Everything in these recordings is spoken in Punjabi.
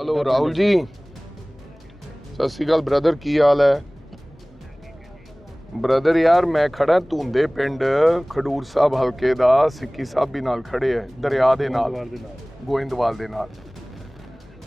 ਹਲੋ ਰਾਹੁਲ ਜੀ ਸਤਿ ਸ਼੍ਰੀ ਅਕਾਲ ਬ੍ਰਦਰ ਕੀ ਹਾਲ ਹੈ? ਬ੍ਰਦਰ ਯਾਰ ਮੈਂ ਖੜਾ ਧੁੰਦੇ ਪਿੰਡ ਖਡੂਰ ਸਾਹਿਬ ਹਲਕੇ ਦਾ ਸਿੱਕੀ ਸਾਹਿਬ ਵੀ ਨਾਲ ਖੜੇ ਹੈ ਦਰਿਆ ਦੇ ਨਾਲ ਗੋਇੰਦਵਾਲ ਦੇ ਨਾਲ।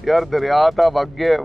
ਯਾਰ ਦਰਿਆ ਤਾਂ ਵਗੇ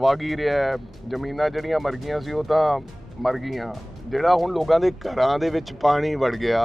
ਵਗ ਰਿਹਾ। ਜ਼ਮੀਨਾਂ ਜਿਹੜੀਆਂ ਮਰ ਗਈਆਂ ਸੀ ਉਹ ਤਾਂ ਮਰ ਗਈਆਂ। ਜਿਹੜਾ ਹੁਣ ਲੋਕਾਂ ਦੇ ਘਰਾਂ ਦੇ ਵਿੱਚ ਪਾਣੀ ਵੜ ਗਿਆ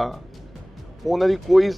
ਉਹਨਾਂ ਦੀ ਕੋਈ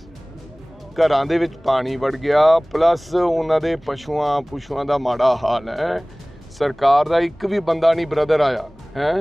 ਘਰਾਂ ਦੇ ਵਿੱਚ ਪਾਣੀ ਵੜ ਗਿਆ ਪਲੱਸ ਉਹਨਾਂ ਦੇ ਪਸ਼ੂਆਂ ਪੁਸ਼ੂਆਂ ਦਾ ਮਾੜਾ ਹਾਲ ਹੈ। ਸਰਕਾਰ ਦਾ ਇੱਕ ਵੀ ਬੰਦਾ ਨਹੀਂ ਬ੍ਰਦਰ ਆਇਆ ਹੈ?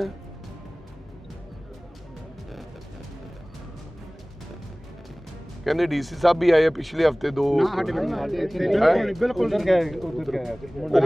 ਕਹਿੰਦੇ ਡੀਸੀ ਸਾਹਿਬ ਵੀ ਆਏ ਆ ਪਿਛਲੇ ਹਫ਼ਤੇ ਦੋ? ਬਿਲਕੁਲ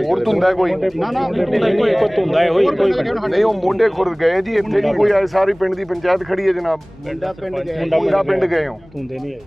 ਹੋਰ ਤੁੰਦਾ ਕੋਈ? ਨਾ ਨਾ ਕੋਈ ਕੋਈ ਧੁੰਦਾ ਹੈ ਹੋਈ ਕੋਈ ਨਹੀਂ। ਉਹ ਮੁੰਡੇ ਖੁਰਦ ਗਏ ਜੀ ਇੱਥੇ ਨਹੀਂ ਕੋਈ ਆਏ ਸਾਰੀ ਪਿੰਡ ਦੀ ਪੰਚਾਇਤ ਖੜੀ ਹੈ ਜਨਾਬ। ਮੁੰਡਾ ਪਿੰਡ ਗਏ। ਮੁੰਡਾ ਪਿੰਡ ਗਏ ਹੋ। ਧੁੰਦੇ ਨਹੀਂ ਆਏ।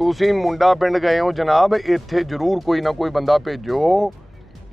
ਤੁਸੀਂ ਮੁੰਡਾ ਪਿੰਡ ਗਏ ਹੋ ਜਨਾਬ, ਇੱਥੇ ਜ਼ਰੂਰ ਕੋਈ ਨਾ ਕੋਈ ਬੰਦਾ ਭੇਜੋ।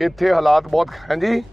ਇੱਥੇ ਹਾਲਾਤ ਬਹੁਤ ਹਾਂਜੀ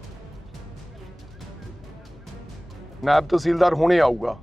ਨਾਇਬ ਤਹਿਸੀਲਦਾਰ ਹੁਣੇ ਆਊਗਾ।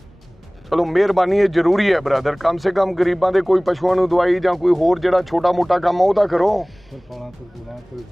ਚਲੋ ਮਿਹਰਬਾਨੀ, ਇਹ ਜ਼ਰੂਰੀ ਹੈ ਬ੍ਰਦਰ ਕਮ ਸੇ ਕਮ ਗਰੀਬਾਂ ਦੇ ਕੋਈ ਪਸ਼ੂਆਂ ਨੂੰ ਦਵਾਈ ਜਾਂ ਕੋਈ ਹੋਰ ਜਿਹੜਾ ਛੋਟਾ ਮੋਟਾ ਕੰਮ ਆ, ਉਹ ਤਾਂ ਕਰੋ। ਕੋਈ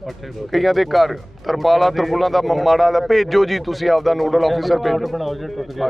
ਪੱਠੇ ਕਈਆਂ ਦੇ ਘਰ ਤਰਪਾਲਾ ਤਰਪੁਲਾਂ ਦਾ ਮਾੜਾ ਹੈ। ਭੇਜੋ ਜੀ ਤੁਸੀਂ ਆਪਦਾ ਨੋਡਲ ਆਫੀਸਰ ਭੇਜੋ। ਬਣਾਓ ਜੇ ਟੁੱਟ ਗਏ।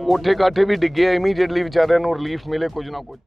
ਕੋਠੇ ਕਾਠੇ ਵੀ ਡਿੱਗੇ ਇਮੀਡੀਏਟਲੀ ਵਿਚਾਰਿਆਂ ਨੂੰ ਰਿਲੀਫ ਮਿਲੇ ਕੁਝ ਨਾ ਕੁਝ।